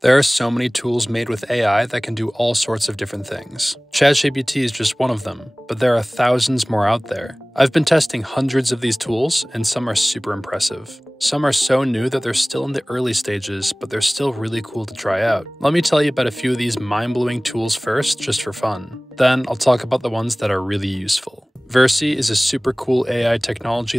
There are so many tools made with AI that can do all sorts of different things. ChatGPT is just one of them, but there are thousands more out there. I've been testing hundreds of these tools, and some are super impressive. Some are so new that they're still in the early stages, but they're still really cool to try out. Let me tell you about a few of these mind-blowing tools first, just for fun. Then I'll talk about the ones that are really useful. Versy is a super cool AI technology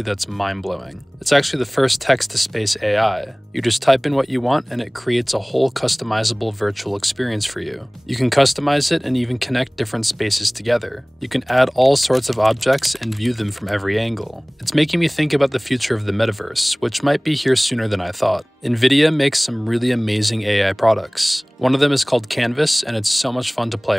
that's mind-blowing. It's actually the first text-to-space AI. You just type in what you want and it creates a whole customizable virtual experience for you. You can customize it and even connect different spaces together. You can add all sorts of objects and view them from every angle. It's making me think about the future of the metaverse, which might be here sooner than I thought. NVIDIA makes some really amazing AI products. One of them is called Canvas and it's so much fun to play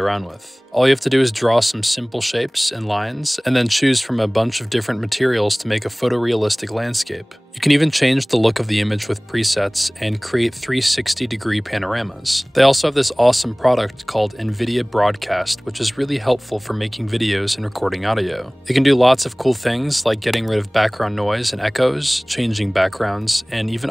around with. All you have to do is draw some simple shapes and lines, and then choose from a bunch of different materials to make a photorealistic landscape. You can even change the look of the image with presets and create 360 degree panoramas. They also have this awesome product called NVIDIA Broadcast, which is really helpful for making videos and recording audio. It can do lots of cool things like getting rid of background noise and echoes, changing backgrounds, and even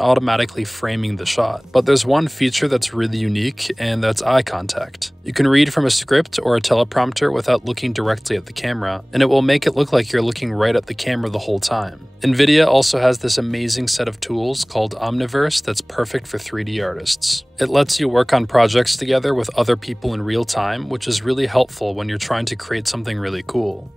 automatically framing the shot. But there's one feature that's really unique, and that's eye contact. You can read from a script or a teleprompter without looking directly at the camera, and it will make it look like you're looking right at the camera the whole time. NVIDIA also has this amazing set of tools called Omniverse that's perfect for 3D artists. It lets you work on projects together with other people in real time, which is really helpful when you're trying to create something really cool.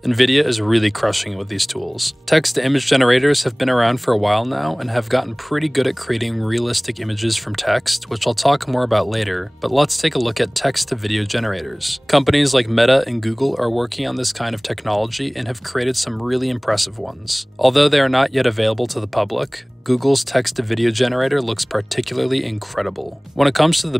NVIDIA is really crushing it with these tools. Text-to-image generators have been around for a while now and have gotten pretty good at creating realistic images from text, which I'll talk more about later, but let's take a look at text-to-video generators. Companies like Meta and Google are working on this kind of technology and have created some really impressive ones. Although they are not yet available to the public, Google's text to video generator looks particularly incredible. When it comes to the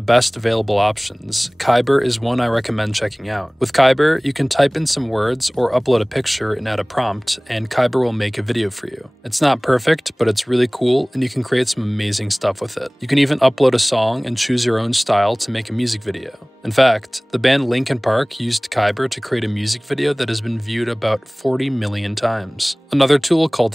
best available options, Kaiber is one I recommend checking out. With Kaiber, you can type in some words or upload a picture and add a prompt, and Kaiber will make a video for you. It's not perfect, but it's really cool, and you can create some amazing stuff with it. You can even upload a song and choose your own style to make a music video. In fact, the band Linkin Park used Kaiber to create a music video that has been viewed about 40 million times. Another tool called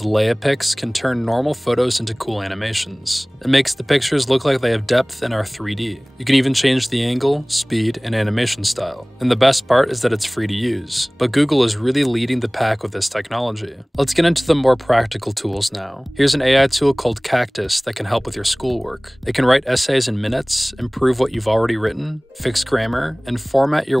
LeiaPix can turn normal photos into cool animations. It makes the pictures look like they have depth and are 3D. You can even change the angle, speed, and animation style. And the best part is that it's free to use. But Google is really leading the pack with this technology. Let's get into the more practical tools now. Here's an AI tool called Caktus that can help with your schoolwork. It can write essays in minutes, improve what you've already written, fix grammar, and format your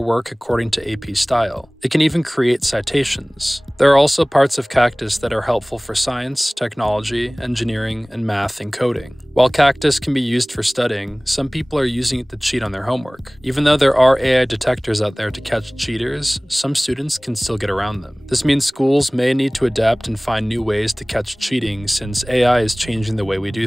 work according to AP style. It can even create citations. There are also parts of Caktus that are helpful for science, technology, engineering, and math and coding. While Caktus can be used for studying, some people are using it to cheat on their homework. Even though there are AI detectors out there to catch cheaters, some students can still get around them. This means schools may need to adapt and find new ways to catch cheating since AI is changing the way we do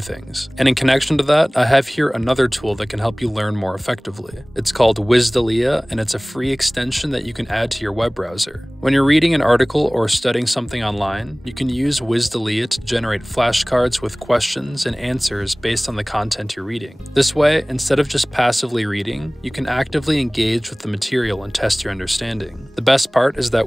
things. And in connection to that, I have here another tool that can help you learn more effectively. It's called Wisdolia, and it's a free extension that you can add to your web browser. When you're reading an article or studying something online, you can use Wisdolia to generate flashcards with questions and answers based on the content you're reading. This way, instead of just passively reading, you can actively engage with the material and test your understanding. The best part is that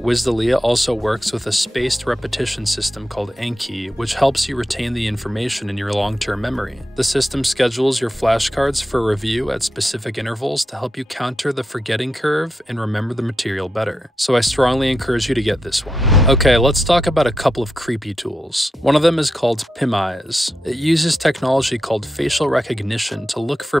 Wisdolia also works with a spaced repetition system called Anki, which helps you retain the information in your long-term memory. The system schedules your flashcards for review at specific intervals to help you counter the forgetting curve and remember the material better. So I strongly encourage you to get this one. Okay, let's talk about a couple of creepy tools. One of them is called PimEyes. It uses technology called facial recognition to look for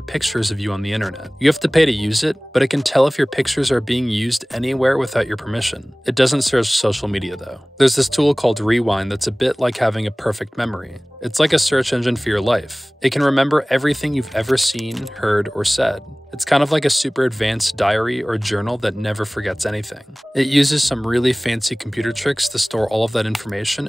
pictures of you on the internet. You have to pay to use it, but it can tell if your pictures are being used anywhere without your permission. It doesn't search social media though. There's this tool called Rewind that's a bit like having a perfect memory. It's like a search engine for your life. It can remember everything you've ever seen, heard, or said. It's kind of like a super advanced diary or journal that never forgets anything. It uses some really fancy computer tricks to store all of that information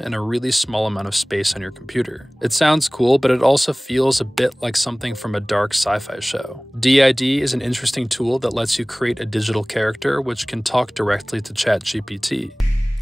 in a really small amount of space on your computer. It sounds cool, but it also feels a bit like something from a dark sci-fi show. D-ID is an interesting tool that lets you create a digital character which can talk directly to ChatGPT.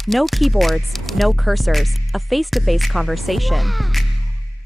No keyboards, no cursors, a face to face conversation.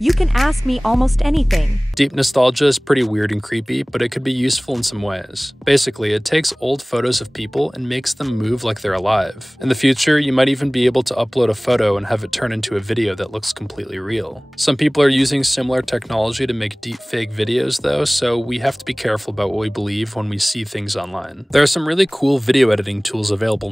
You can ask me almost anything. Deep nostalgia is pretty weird and creepy, but it could be useful in some ways. Basically, it takes old photos of people and makes them move like they're alive. In the future, you might even be able to upload a photo and have it turn into a video that looks completely real. Some people are using similar technology to make deepfake videos though, so we have to be careful about what we believe when we see things online. There are some really cool video editing tools available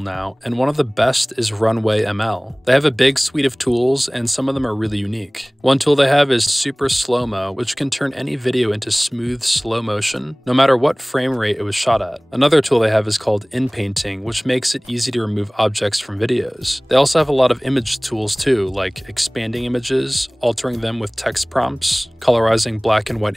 now, and one of the best is Runway ML. They have a big suite of tools, and some of them are really unique. One tool they have have is Super Slow Mo, which can turn any video into smooth slow motion, no matter what frame rate it was shot at. Another tool they have is called InPainting, which makes it easy to remove objects from videos. They also have a lot of image tools too, like expanding images, altering them with text prompts, colorizing black and white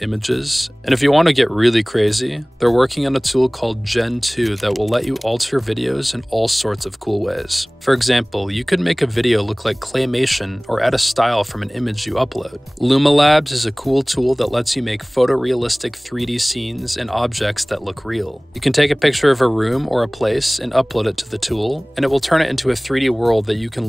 images, and if you want to get really crazy, they're working on a tool called Gen 2 that will let you alter videos in all sorts of cool ways. For example, you could make a video look like claymation or add a style from an image you upload. Luma Labs is a cool tool that lets you make photorealistic 3D scenes and objects that look real. You can take a picture of a room or a place and upload it to the tool, and it will turn it into a 3D world that you can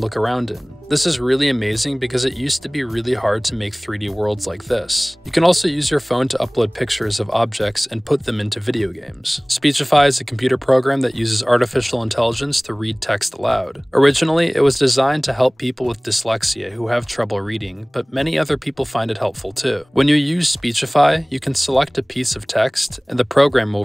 look around in. This is really amazing because it used to be really hard to make 3D worlds like this. You can also use your phone to upload pictures of objects and put them into video games. Speechify is a computer program that uses artificial intelligence to read text aloud. Originally, it was designed to help people with dyslexia who have trouble reading, but many other people find it helpful too. When you use Speechify, you can select a piece of text and the program will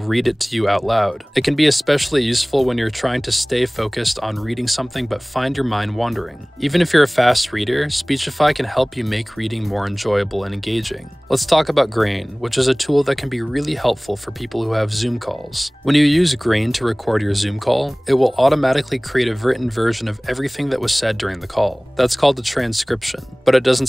read it to you out loud. It can be especially useful when you're trying to stay focused on reading something but find your mind wandering. Even if you're a fast reader, Speechify can help you make reading more enjoyable and engaging. Let's talk about Grain, which is a tool that can be really helpful for people who have Zoom calls. When you use Grain to record your Zoom call, it will automatically create a written version of everything that was said during the call. That's called a transcription. But it doesn't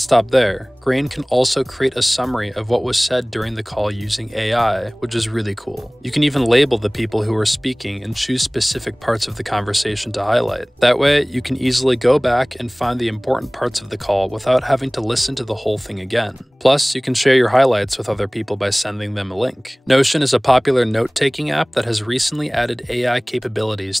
stop there. Grain can also create a summary of what was said during the call using AI, which is really cool. You can even label the people who are speaking and choose specific parts of the conversation to highlight. That way, you can easily go back and find the important parts of the call without having to listen to the whole thing again. Plus, you can share your highlights with other people by sending them a link. Notion is a popular note-taking app that has recently added AI capabilities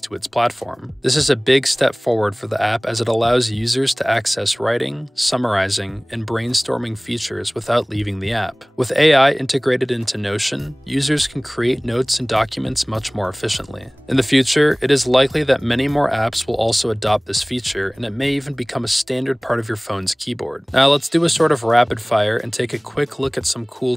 to its platform. This is a big step forward for the app as it allows users to access writing, summarizing, and brainstorming features without leaving the app. With AI integrated into Notion, users can create notes and documents much more efficiently. In the future, it is likely that many more apps will also adopt this feature, and it may even become a standard part of your phone's keyboard. Now let's do a sort of rapid fire and take a quick look at some cool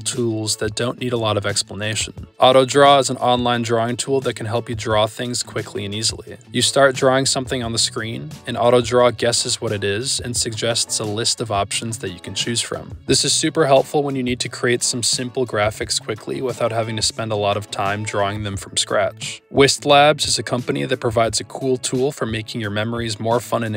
tools that don't need a lot of explanation. AutoDraw is an online drawing tool that can help you draw things quickly and easily. You start drawing something on the screen, and AutoDraw guesses what it is and suggests a list of options that you can choose from. This is super helpful when you need to create some simple graphics quickly without having to spend a lot of time drawing them from scratch. Wist Labs is a company that provides a cool tool for making your memories more fun and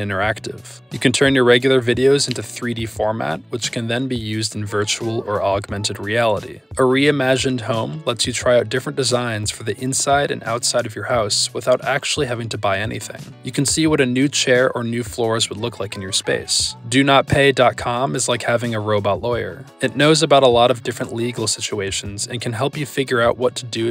interactive. You can turn your regular videos into 3D format, which can then be used in virtual or augmented reality. A reimagined home lets you try out different designs for the inside and outside of your house without actually having to buy anything. You can see what a new chair or new floors would look like in your space. DoNotPay.com is like having a robot lawyer. It knows about a lot of different legal situations and can help you figure out what to do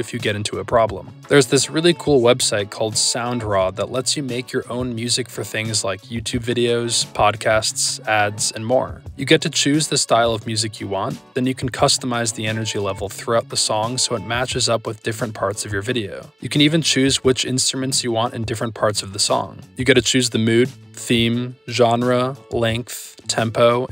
if you get into a problem. There's this really cool website called SoundRaw that lets you make your own music for things like YouTube videos, podcasts, ads, and more. You get to choose the style of music you want, then you can customize the energy level throughout the song so it matches up with different parts of your video. You can even choose which instruments you want in different parts of the song. You get to choose the mood, theme, genre, length, tempo,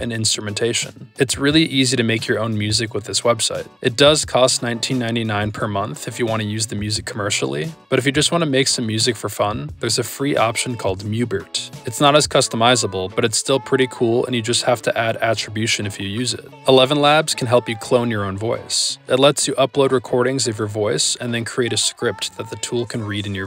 and instrumentation. It's really easy to make your own music with this website. It does cost $19.99 per month if you want to use the music commercially, but if you just want to make some music for fun, there's a free option called Mubert. It's not as customizable, but it's still pretty cool and you just have to add attribution if you use it. Eleven Labs can help you clone your own voice. It lets you upload recordings of your voice and then create a script that the tool can read in your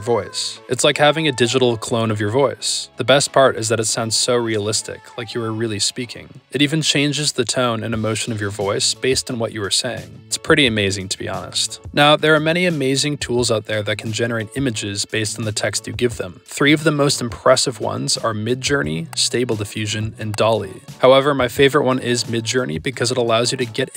voice. It's like having a digital clone of your voice. The best part is that it sounds so realistic, like you were really speaking. It even changes the tone and emotion of your voice based on what you were saying. It's pretty amazing to be honest. Now, there are many amazing tools out there that can generate images based on the text you give them. Three of the most impressive ones are Midjourney, Stable Diffusion, and DALL-E. However, my favorite one is Midjourney because it allows you to get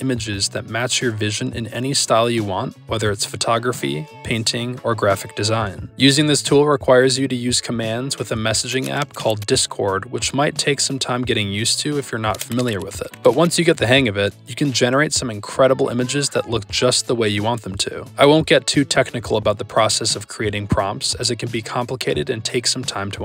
images that match your vision in any style you want, whether it's photography, painting, or graphic design. Using this tool requires you to use commands with a messaging app called called Discord, which might take some time getting used to if you're not familiar with it. But once you get the hang of it, you can generate some incredible images that look just the way you want them to. I won't get too technical about the process of creating prompts as it can be complicated and take some time to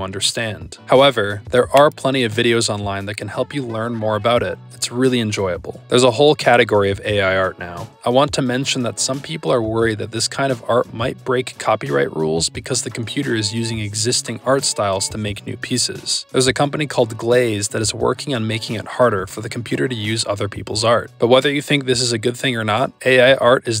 understand. However, there are plenty of videos online that can help you learn more about it. It's really enjoyable. There's a whole category of AI art now. I want to mention that some people are worried that this kind of art might break copyright rules because the computer is using existing art styles to make new pieces. There's a company called Glaze that is working on making it harder for the computer to use other people's art. But whether you think this is a good thing or not, AI art is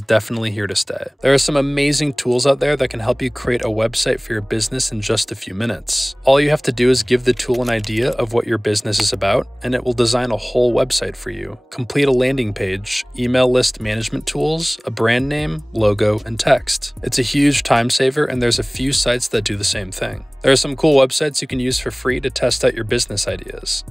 definitely here to stay. There are some amazing tools out there that can help you create a website for your business in just a few minutes. All you have to do is give the tool an idea of what your business is about, and it will design a whole website for you. Complete a landing page, email list management tools, a brand name, logo, and text. It's a huge time saver, and there's a few sites that do the same thing. There are some cool websites you can use for free to test out your business ideas.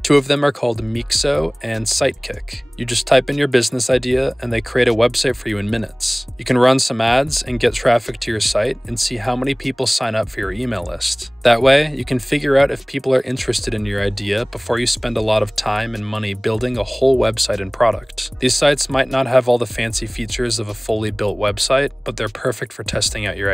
Two of them are called Mixo and Sitekick. You just type in your business idea and they create a website for you in minutes. You can run some ads and get traffic to your site and see how many people sign up for your email list. That way, you can figure out if people are interested in your idea before you spend a lot of time and money building a whole website and product. These sites might not have all the fancy features of a fully built website, but they're perfect for testing out your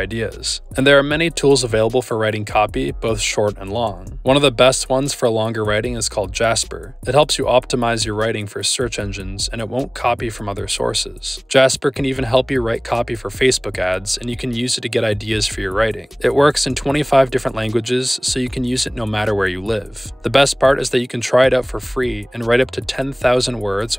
ideas. And there are many tools available for writing copy, both short and long. One of the best ones for longer writing is called Jasper. It helps you optimize your writing for search engines and it won't copy from other sources. Jasper can even help you write copy for Facebook ads and you can use it to get ideas for your writing. It works in 25 different languages, so you can use it no matter where you live. The best part is that you can try it out for free and write up to 10,000 words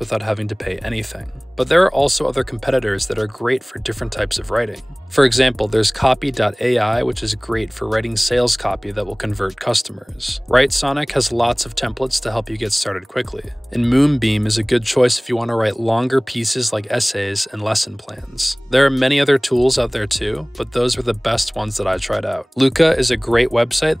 without having to pay anything. But there are also other competitors that are great for different types of writing. For example, there's copy.ai, which is great for writing sales copy that will convert customers. WriteSonic has lots of templates to help you get started quickly. And Moonbeam is a good choice if you want to write longer pieces like essays and lesson plans. There are many other tools out there too, but those were the best ones that I tried out. Looka is a great website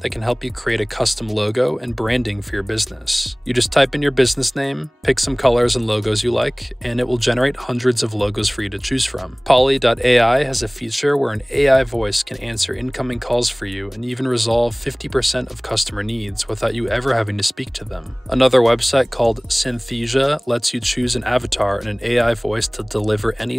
that can help you create a custom logo and branding for your business. You just type in your business name, pick some colors and logos you like, and it will generate hundreds of logos for you to choose from. Poly.ai has a feature where an AI voice can answer incoming calls for you and even resolve 50% of customer needs without you ever having to speak to them. Another website called Synthesia lets you choose an avatar and an AI voice to deliver any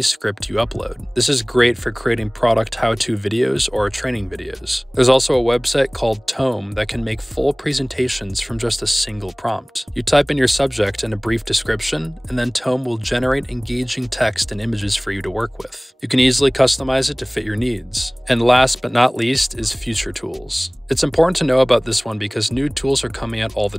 script you upload. This is great for creating product how-to videos or training videos. There's also a website called Tome that can make full presentations from just a single prompt. You type in your subject and a brief description, and then Tome will generate engaging text and images for you to work with. You can easily customize it to fit your needs. And last but not least is Future Tools. It's important to know about this one because new tools are coming out all the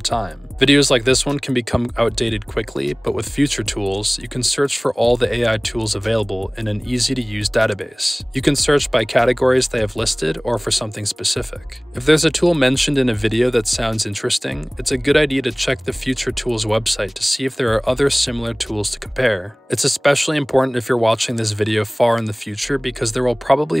time. Videos like this one can become outdated quickly, but with future tools, you can search for all the AI tools available in an easy to use database. You can search by categories they have listed or for something specific. If there's a tool mentioned in a video that sounds interesting, it's a good idea to check the Future Tools website to see if there are other similar tools to compare. It's especially important if you're watching this video far in the future because there will probably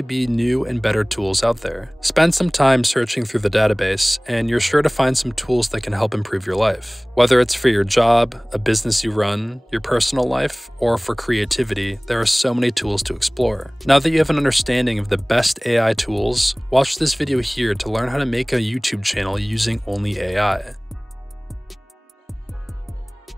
be new and better tools out there. Spend some time searching through the database, and you're sure to find some tools that can help improve your life. Whether it's for your job, a business you run, your personal life, or for creativity, there are so many tools to explore. Now that you have an understanding of the best AI tools, watch this video here to learn how to make a YouTube channel using only AI.